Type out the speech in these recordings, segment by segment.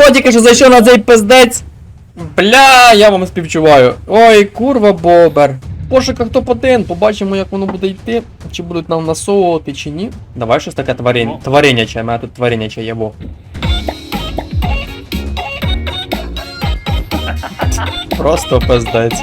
Хто тільки що зайшов на цей пиздець? Бля, я вам співчуваю. Ой, курва бобер. Пошуках топ-1, побачимо, як воно буде йти. Чи будуть нам насовувати, чи ні. Давай щось таке тварин... Ну. твариняче, у мене тут твариняче є, во. Просто пиздець.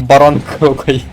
Баран крокой.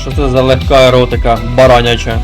Що це за легка еротика бараняча?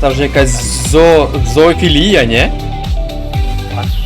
Це вже якась зо... зоофілія, ні?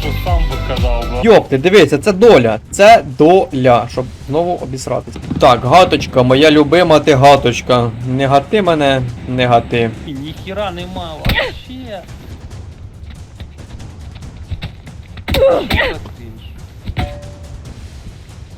А що сам би казав, бо... Йопти, дивися, це доля. Це доля, щоб знову обісратись. Так, гаточка, моя любима ти гаточка. Не гати мене, не гати. Ніхіра нема вообще.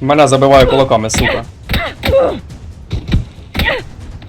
Мене забиває кулаками, сука.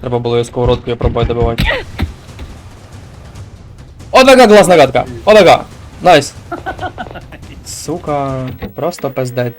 Треба було її сковородкою пробувати добивати. Отака класна гадка! Отака! Найс! Сука, просто пиздець.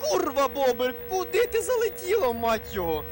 Курва бобер, куди ти залетіла, мать його?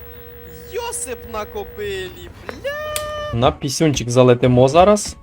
Йосип на кобилі, бля. На пісюнчик залетимо зараз.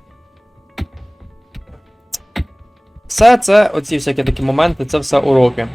Все це, оці всякі такі моменти, це все уроки.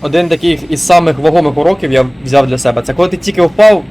Один таких із самих вагомих уроків я взяв для себе. Це коли ти тільки впав,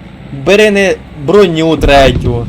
бери не броню третю,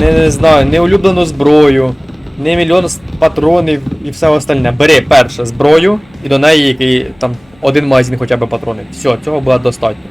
не, не знаю, не улюблену зброю, не мільйон патронів і все остальне. Бери перше зброю і до неї який там один магазин хоча б патронів. Все, цього буде достатньо.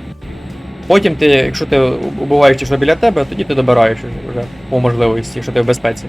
Потім ти, якщо ти убиваєш що біля тебе, тоді ти добираєш вже по можливості, якщо ти в безпеці.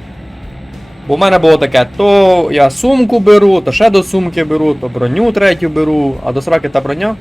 Бо в мене було таке, то я сумку беру, то ще до сумки беру, то броню третю беру, а до сраки та броня.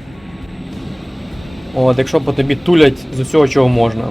От, якщо по тобі тулять з усього, чого можна.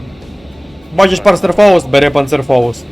Бачиш панцерфаус, бери панцерфаус.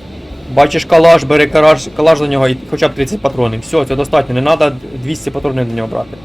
Бачиш калаш, бери калаш, калаш до нього і хоча б 30 патронів. Все, це достатньо, не треба 200 патронів до нього брати.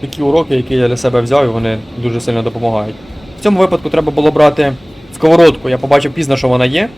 Такі уроки, які я для себе взяв, і вони дуже сильно допомагають. В цьому випадку треба було брати сковородку. Я побачив пізно, що вона є.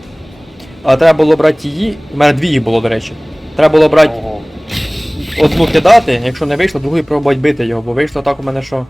А треба було брати її. У мене дві їх було, до речі. Треба було брати одну кидати, якщо не вийшло, другу пробувати бити його, бо вийшло так у мене, що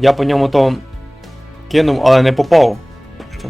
я по ньому то кинув, але не попав. Що?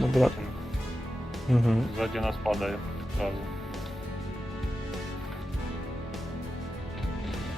Угу. Ззаді нас падає зразу.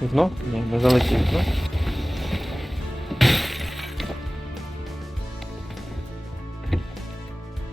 Вікно? Ні, не залетів вікно.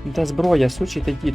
Де зброя, сучий ти дід.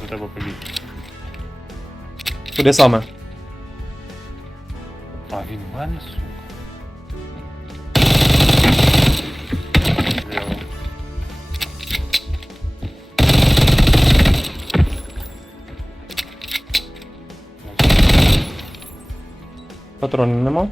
До тебе побіг. Куди саме? А він в мене, сука. Патронів нема.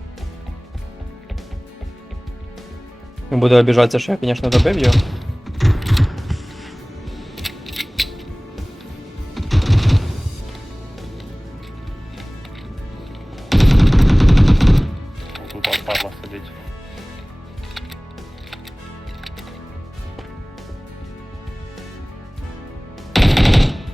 Він буде обіжатися, що я, звісно, добив його.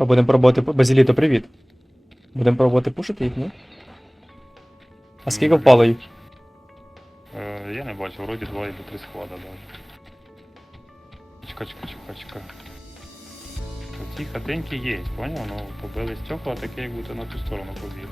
Що, будемо пробувати базіліто, привіт. Будемо пробувати пушити їх, ні? А скільки впало їх? Е, я не бачу, вроді два або три склада даже. Чекай, чекай, чекай, чекай. Ці хатеньки є, поняв? Ну, побили стекла, таке як будто на ту сторону побіг.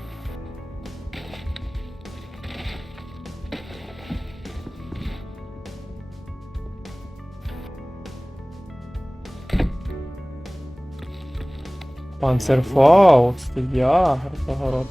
Панцерфауст, ягер, загород.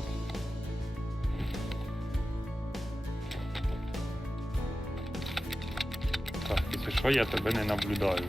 Так, якщо що, я тебе не наблюдаю.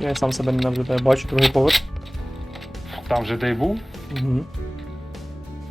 Я сам себе не наблюдаю, бачу другий поверх. Там же де й був? Угу.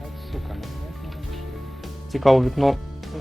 От, сука, ну. Цікаво, вікно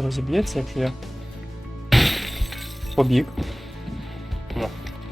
розіб'ється, якщо я. Побіг.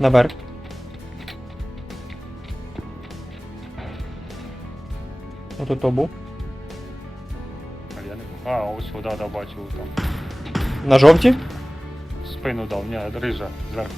Наверх. Отут то був. А я не А, ось сюди, да, бачив там. На жовті? В Спину дав, ні, рижа, зверху.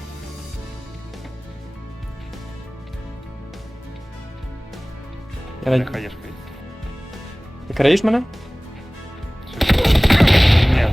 Я не... Нехай є шпиль. Ти країш мене? Ні.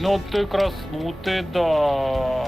Ну ти краснути, да.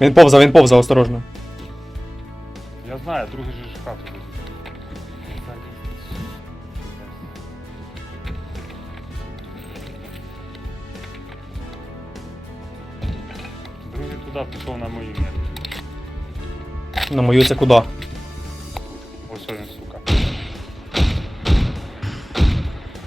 Він повзав, він повзав, осторожно. Знаю, другий же ж хату буде. Другий туди пішов на мою метку. На мою це куди? Ось він, сука.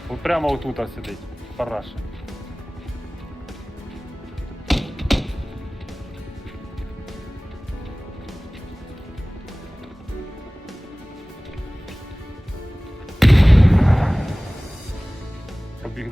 От прямо отут сидить. Параша.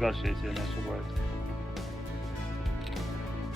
Далі, якщо я не ошибаюсь.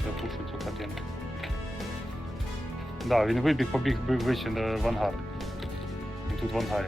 Я пушу цю хатинку. Да, він вибіг, побіг вище в ангар. Він тут в ангарі.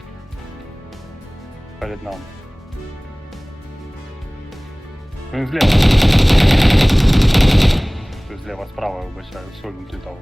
Перед нами. Він зліва. Зліва, справа, вибачаю, все, він літав.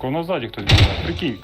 Сука, у нас сзади хтось біжав. Прикинь.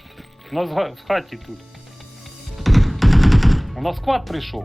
У нас в хаті тут. У нас сквад прийшов.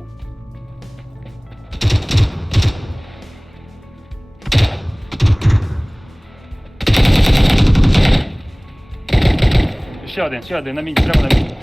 Ще один, ще один, на міні, прямо на міні.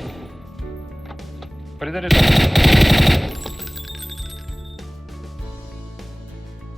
Перезаряджай.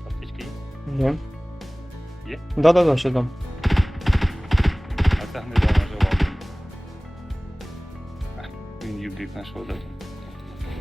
Аптечки є? Є. Є? Да-да-да, ще там. Юбік знайшов.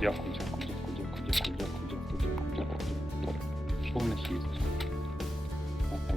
Дякую, дякую, дякую, дякую, дякую, дякую, дякую, дякую, дякую. Що в них є?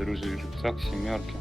Друзі, рюкзак, сімерки.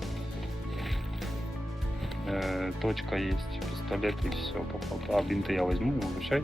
Е, точка є, пістолет і все, походу. А бінти я візьму, вибачай.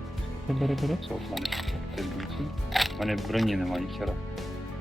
Все, в мене теж бінти. У мене броні немає, ніхера.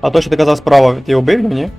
А то, що ти казав справа, ти його бив, ні?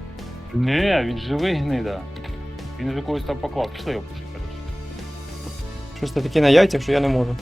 Не, він живий гнида. Він вже когось там поклав. Пішли його пушить, коротше. Щось ти такий на яйцях, що я не можу.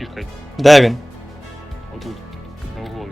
Він кішкою. Де він? Отут, на углу.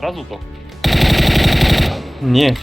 Сразу то? Ні.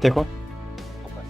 Тихо. Опа.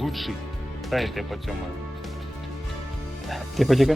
Лучший. Дайте по цьому. Тихо, тихо.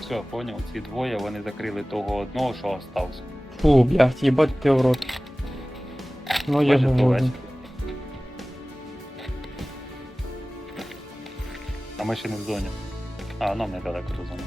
Все, поняв, ці двоє вони закрили того одного, що остався. Фу, блядь, їбать ти в рот. Ну Бачиш, його. то А ми ще не в зоні. А, нам недалеко до зони.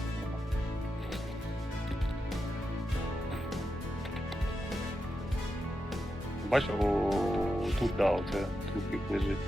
Бачиш, о, тут, да, оце трупик лежить.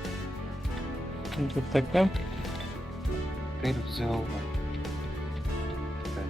Тут таке. Ти взяв. П'ять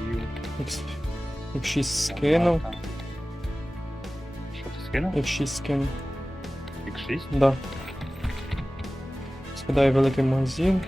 бінтів, X- X6 скинув. граната. Що ти скинув? F6 скинув. X6? Да. Скидаю великий магазин.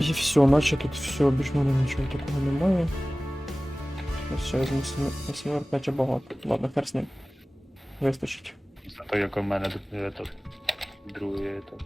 І все, наче тут все, більш в мене нічого такого немає. Ну все, з восьмер 5 багато. Ладно, хер з ним. Вистачить. Зато як у мене этот, другий этот.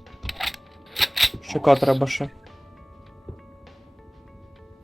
Щока треба ще.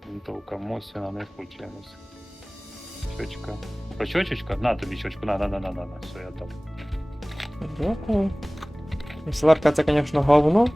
Винтовка Мосіна не включилась. Щочка. Щочечка? На тобі щочку, на, на, на, на, на, на, все, я там. Дякую. Селерка це, звісно, говно.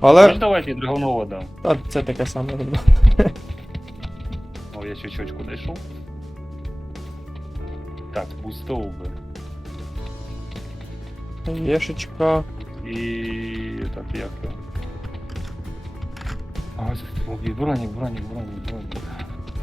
Але... Але. давайте драгонова дам. Та це таке саме говно. О, я ще чочку знайшов. Так, пустовби. Єшечка. І так як. його? А бронік, бронік, бронік, бронік.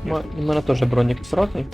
Ма- У мене теж бронік сратний.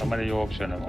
А в мене його взагалі нема.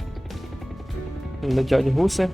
Летять гуси.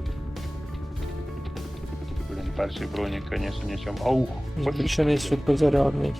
Блін, перший бронік, звісно, нічим. Аух! Збільшений швидкозарядний.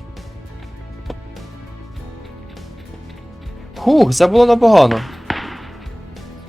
Хух, це було непогано.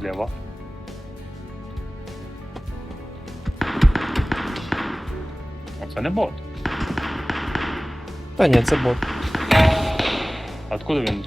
Зліва. Оце не бот. Та ні, це бот. Откуда він?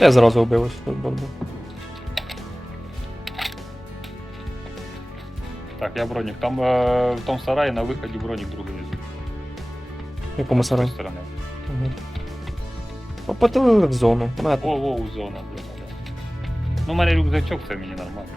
Я зразу вбив ось тут бомбу. Так, я бронік. Там е, в тому сараї на виході бронік другий якому сараї? сторони. Угу. Попотили в зону. У мене О, о, зона, зона, да. Ну, у мене рюкзачок, це мені нормально.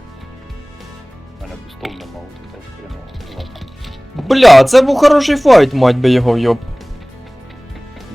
У мене пустов нема, от це хреново. Ладно. Бля, це був хороший файт, мать би його йоб.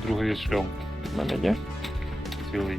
Другий шльом У мене є. цілий.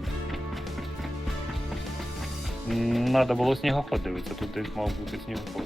М, Надо було снігоход дивитися, тут десь мав бути снігоход.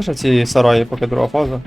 Що ж ці сараї, поки друга фаза?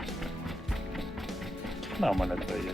На, у мене це є.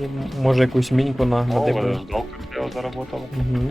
І, м- Може якусь міньку на О, надибаю. ждалка я заработала. Угу.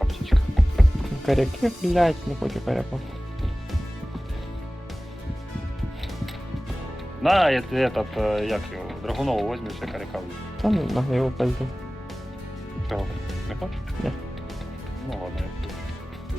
Аптечка. Коряки, блядь, не хочу коряку. На, это, этот, е, як його, Драгунова возьмеш, я каряка візьму. Та ну на його пальто. Чого? Не хочеш? Ні. Ну ладно, я.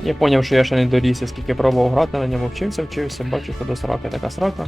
Я поняв, що я ще не доріс, я скільки пробував грати на ньому, вчився, вчився, бачу, що до сраки така срака.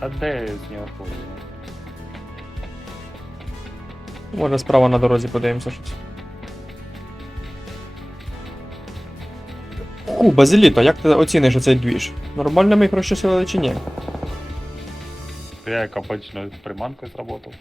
А де з нього ходить? Може справа на дорозі подивимося щось. Ху, базиліто, як ти оціниш оцей двіж? Нормально ми їх розчислили чи ні? Я як обично приманкою сработав.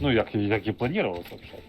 Ну, як, як і планувалося взагалі.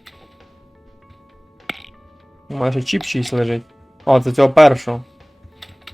У мене ще чіп 6 лежить. А, це цього першого.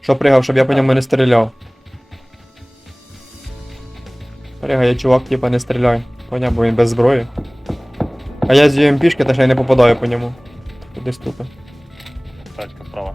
Що пригав, щоб я по ньому не стріляв. Пригає, чувак, типа не стріляй. Поняв, бо він без зброї. А я з UMP-шки та ще й не попадаю по ньому. Куди ступи. Тачка справа.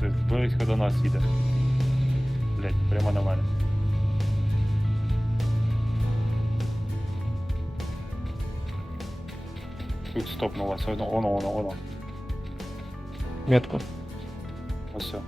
Десь близько до нас їде. Блять, прямо на мене. Тут стопнулося, воно, воно, воно, воно. Метку. Ось все.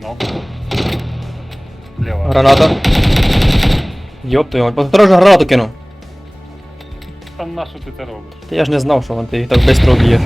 Ну. Лево. Граната. Йоп твою, мать, осторожно гранату кину. Та на що ти це робиш? Та я ж не знав, що вон ти їх так швидко б'єш.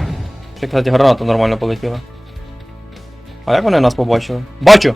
Ще, кстати, граната нормально полетіла. А як вони нас побачили? Бачу!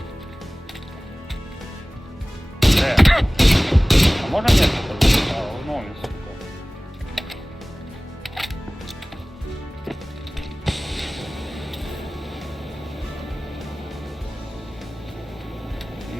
А можна мені показати? А, ну, він сука.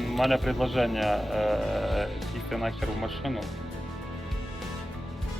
У мене предложення е, нахер в машину.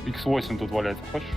X8 тут валяється, хочеш?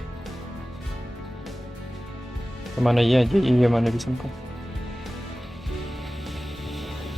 У мене є, є, і є в мене вісімка.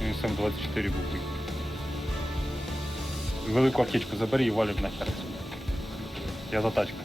Він сам 24 був. Велику аптечку забери і валим нахер сюди. Я за тачкою.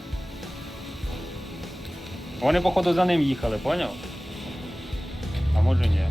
Вони, походу, за ним їхали, поняв? А може ні.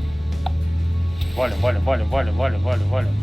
Валим, валим, валим, валим, валим, валим, валим.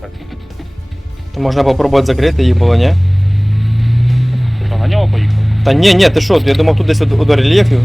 Так, То можна попробувати закрити їх було, ні? Нього поїхав? Та ні, ні, ти що, я думав тут десь у, рельєфів.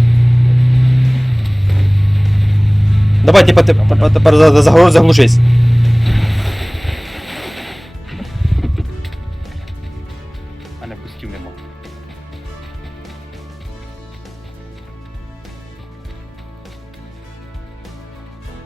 Давай, типа, ти, тепер, заглушись. А не пустів нема.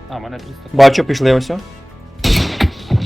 А, мене 300. Бачу, пішли ось.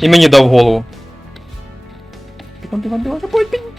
І мені дав голову. бігом, бігом, бігом, бігом, бігом.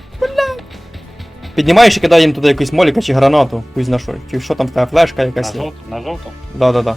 Піднімаєш і кидай їм туди якусь моліка чи гранату, хуй зна що. Чи що там тебе флешка На якась є. жовту? На жовту? Да, да, да.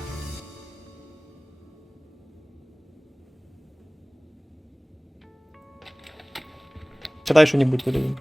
Кидай що-нибудь туди. їм.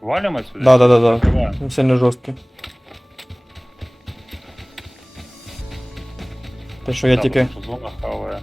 Валимо сюди? Да, да, да, да. Давай. Ну, Сильно жорстко. Те, що я Да, тільки. тому що Зона хаває.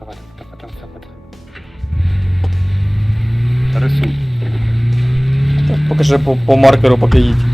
Давай, давай, давай, давай. давай. Рисуй. Покажи по, по маркеру, поки їдь.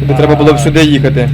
Тобі треба було б сюди їхати.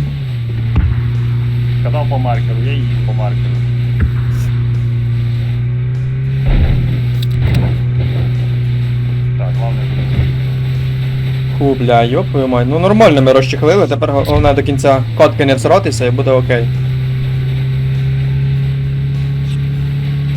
Сказав по маркеру, я їду по маркеру. Так, главное. Фу, бля, йопою мать. Ну нормально ми розчехлили, тепер головне до кінця катки не всратися і буде окей.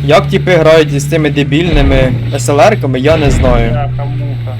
Як типи грають із цими дебільними SLR-ками, я не знаю. Бляха, муха.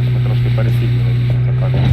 Ось ми трошки пересиділи за кадром.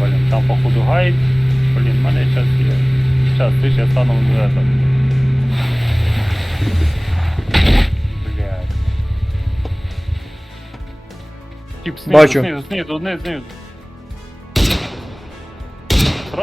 Блін, там походу гайд. Блін, в мене час є. Сейчас, ти ж я стану в этом. Блядь. Тип знизу, Бачу. знизу, знизу, знизу, знизу.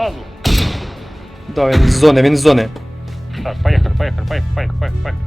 Сразу. Да, він з зони, він з зони. Так, поехали, поехали, поехали, поехали, поехали, поехали.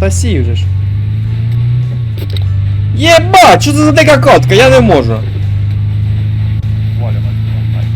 Та сій вже ж. Єбать, що це за дика котка, я не можу. Валим отсюда, нахер.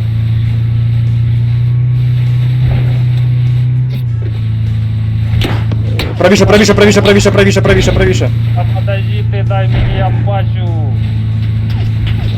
Правіше, правіше, правіше, правіше, правіше, правіше, правіше. А подожди ты, дай мне, я бачу.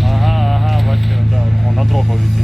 Ага, ага, вообще, да. Он на дропу висетил,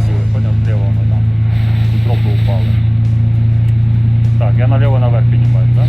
я налево наверх поднимаюсь, да?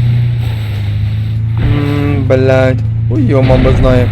Ммм, блядь. Ой, його мама знає.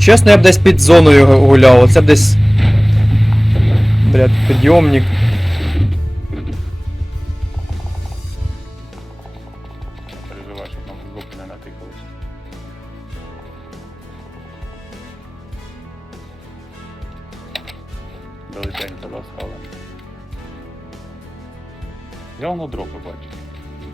Чесно, я б десь під зоною гу- гуляв, оце б десь. Блядь, підйомник.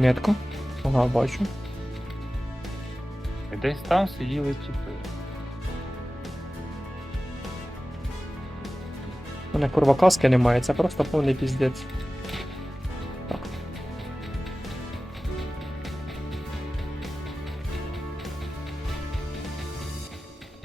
Метко. Ага, бачу. І десь там сиділи тіпи. У мене курва каски немає, це просто повний піздець. Так.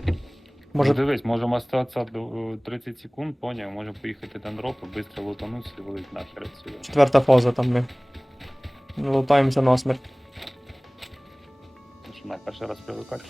Може... Може, дивись, можемо остатися до е, 30 секунд, поняв, можемо поїхати на дропи, швидко лутануть і вилить нахер отсюда. четверта фаза там ми. Лутаємося насмерть. Що, перший раз привикати.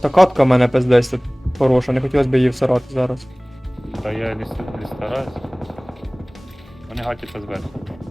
Та катка в мене пиздець тут хороша, не хотілося б її всирати зараз. Та я не, с- не стараюсь. Вони гатяться зверху.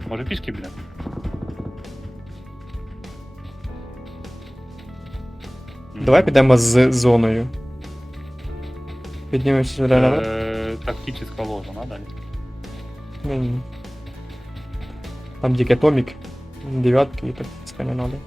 Може пішки, блін? М. Давай підемо з зоною. Піднімемося сюди наверх. Е, Тактична ложа, надо? Ні, ні. Там тільки томік, дев'ятки і так надо.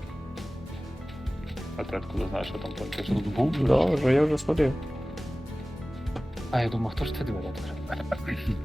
А ти откуда знаєш, що там той? Ти ж тут був? Да, вже я вже сходив. А, я думав, хто ж це відкрив?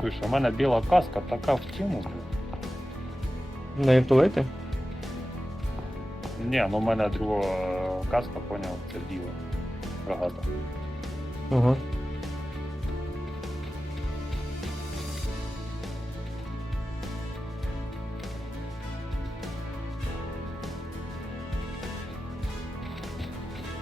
Слушай, у мене біла каска така в тему, блін. Не втулити? Ні, ну у мене друга е, каска, поняв, це біла. Рогата. Ага.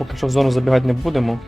Поки що в зону забігати не будемо.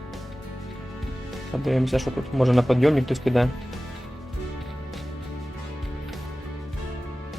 Подивимося, що тут. Може на підйомник хтось піде.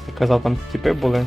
Як казав, там тіпи були.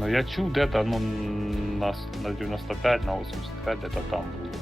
Ну я чув де-то, ну, на, на 95, на 85 де-то там було.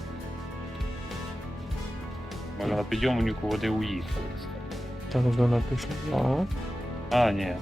Може на підйомнику води уїхали. кстати. Так, зона пише. Ага. А, ні.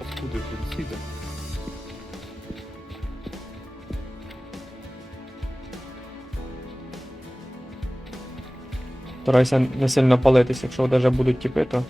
Откуда він сіде? Старайся не сильно палитись, якщо даже будуть тіпи, то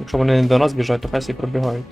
якщо вони не до нас біжать, то хай сі пробігають.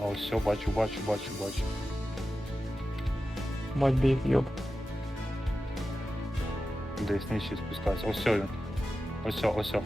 А ось все, бачу, бачу, бачу, бачу. Мать бік, йоп. Десь нижче спускається. Ось все він. Ось все, ось все.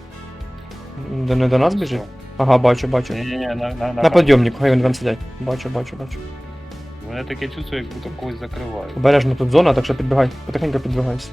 До не до нас біжить? Ага, бачу, бачу. Ні-ні-ні, на, на, на, На підйомнику, хай вони там сидять. Бачу, бачу, бачу. Мене таке чувство, як будто когось закривають. Обережно тут зона, так що підбігай, потихеньку підбігайся.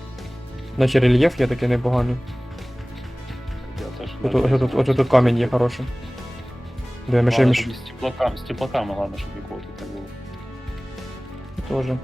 Наче рельєф є такий непоганий. Я теж Тут, ось тут, ось тут камінь є хороший. Де ми ще Главное, між... щоб з теплаками, з теплаками головне, щоб нікого тут не було. Тоже.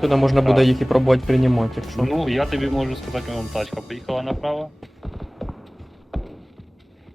Сюди можна буде Так. їх і пробувати приймати, якщо. Ну, я тобі можу сказати, вон тачка поїхала направо.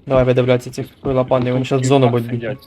Давай видивляться ці лапани, вони зараз в зону будуть бігти.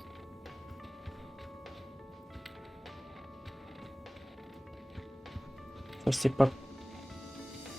Ось ці пар...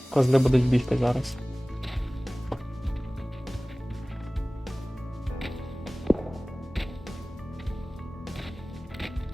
козли будуть бігти зараз.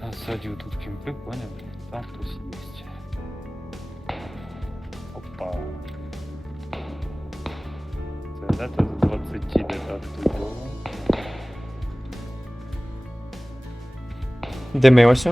А сзади тут кемпи, понял? Там хтось есть. Опа. Це дата з 20 де-то оттуда. Дими ось.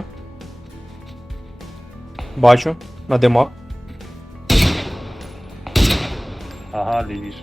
Бачу. На димах. Ага, лівіше.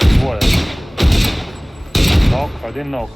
Двоє. Нок, один нок.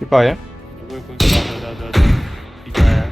Да, да, да. Пикая.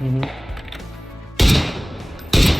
Угу.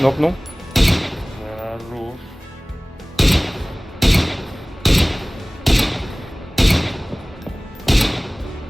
Нокнув. Хорош.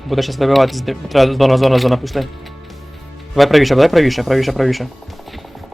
Буде щас вибиватись. де- Треба зона, зона, зона, пішли. Давай правіше, давай правіше, правіше, правіше.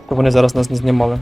Щоб вони зараз нас не знімали.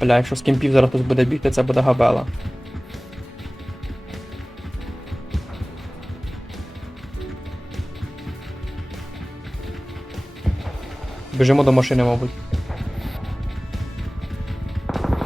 Бля, якщо з кемпів зараз хтось буде бігти, це буде габела. Біжимо до машини, мабуть.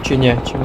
Чи ні, чи ні.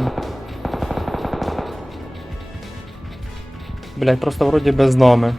Блять, просто вроді без нами.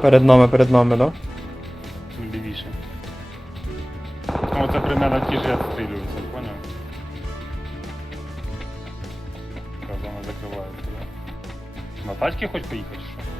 Перед нами, перед нами, да? Тачці хоч поїхати, чи.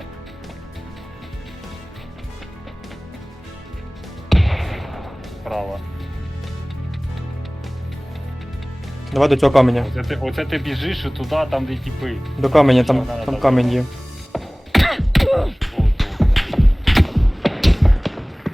Давай до цього каменя. Оце ти, оце ти біжиш і туди, там де тіпи. До каменя, там, да, там да, камінь є.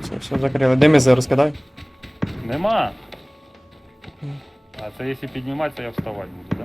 Все, все закрили. Дими за розкидай. Нема. А це якщо підніматися, я вставати буду, да?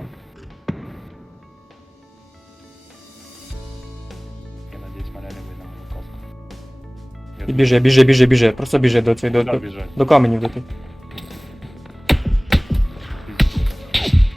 І біжи, біжи, біжи, біжи. Просто біжи до цієї, до, до, біжать? до каменів до тих.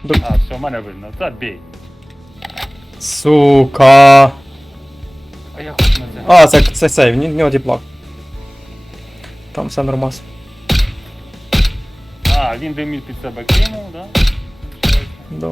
До... А, все, мене видно. Забей. Сука. А я хочу на це. А, це, це сейв, в нього діплак. Там все нормас. А, він димів під себе кинув, да? Да.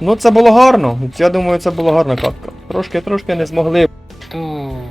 Ну це було гарно. Я думаю, це була гарна катка. Трошки, трошки не змогли. Защит.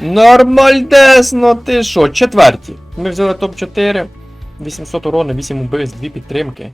Нормальдесно, ти що? Четверті. Ми взяли топ-4. 800 урона, 8 убивств, 2 підтримки.